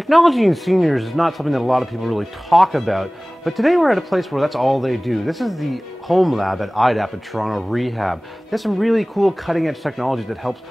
Technology in seniors is not something that a lot of people really talk about, but today we're at a place where that's all they do. This is the home lab at iDAPT at Toronto Rehab. There's some really cool cutting edge technology that helps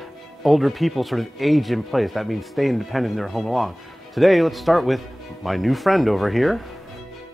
older people sort of age in place. That means stay independent in their home along. Today, let's start with my new friend over here.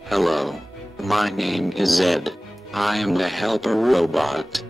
Hello, my name is Ed. I am the helper robot.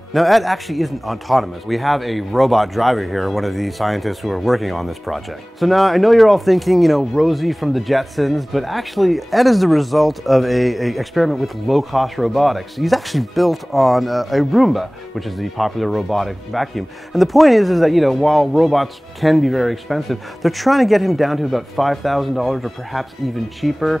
Now, Ed actually isn't autonomous. We have a robot driver here, one of the scientists who are working on this project. So now I know you're all thinking, you know, Rosie from the Jetsons, but actually Ed is the result of a, a experiment with low-cost robotics. He's actually built on a, a, Roomba, which is the popular robotic vacuum. And the point is, is that, you know, while robots can be very expensive, they're trying to get him down to about $5,000 or perhaps even cheaper.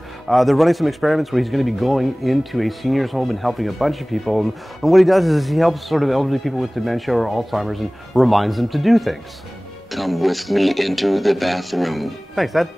Uh, they're running some experiments where he's going to be going into a senior's home and helping a bunch of people. And, and what he does is he helps sort of elderly people with dementia or Alzheimer's and reminds them to do things. Come with me into the bathroom. Thanks, Ed.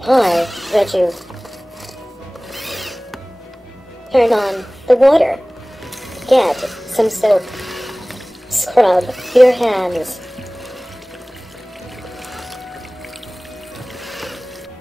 Hi, Reggie. Turn on the water. Get some soap. Scrub your hands.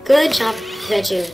Good job, Reggie.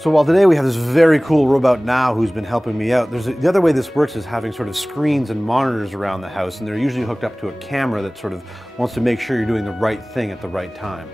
So while today we have this very cool robot now who's been helping me out, there's a, the other way this works is having sort of screens and monitors around the house and they're usually hooked up to a camera that sort of wants to make sure you're doing the right thing at the right time.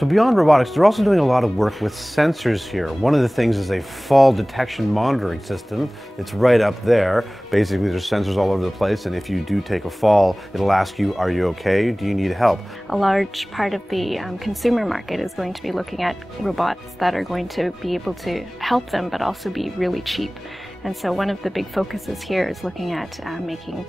So beyond robotics, they're also doing a lot of work with sensors here. One of the things is a fall detection monitoring system. It's right up there. Basically, there's sensors all over the place, and if you do take a fall, it'll ask you, are you okay? Do you need help? A large part of the um, consumer market is going to be looking at robots that are going to be able to help them, but also be really cheap. And so one of the big focuses here is looking at uh, making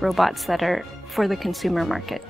robots that are for the consumer market.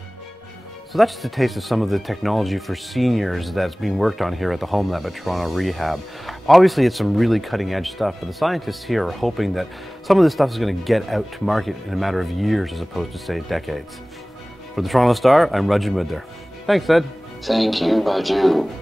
So that's just a taste of some of the technology for seniors that's being worked on here at the Home Lab at Toronto Rehab. Obviously it's some really cutting edge stuff, but the scientists here are hoping that some of this stuff is going to get out to market in a matter of years as opposed to say decades. For the Toronto Star, I'm Raju Mudhar. Thanks, Ed. Thank you, Raju.